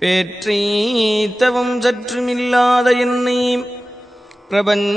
பேற்றீத்தவும் சற்றுமில்லாத என்னை பிரபஞ்சம்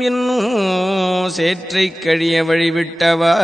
என்னும் சேற்றை கழிய வழிவிட்டவா?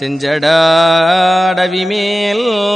செஞ்சடாடவி மேல்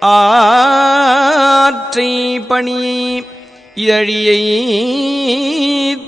ஆற்றை பணியை இதழியை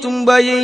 தும்பையை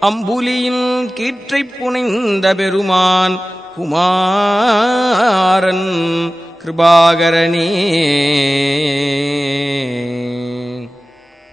அம்புலியின் கீற்றைப் புனைந்த பெருமான் குமாரன் கிருபாகரனே.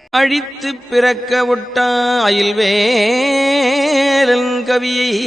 அழித்து பிறக்க ஒட்ட அயில்வேலன் கவியை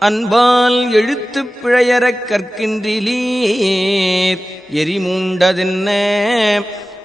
அன்பால் எழுத்து பிழையறக் கற்கின்றிலீர். எரிமூண்டதென்ன?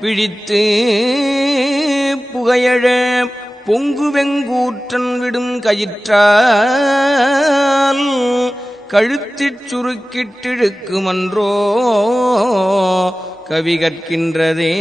விழித்து புகையழ பொங்குவெங்கூற்றன் விடும் கயிற்றால் கழுத்திற் சுருக்கிட்டிழுக்குமன்றோ? கவி கற்கின்றதே.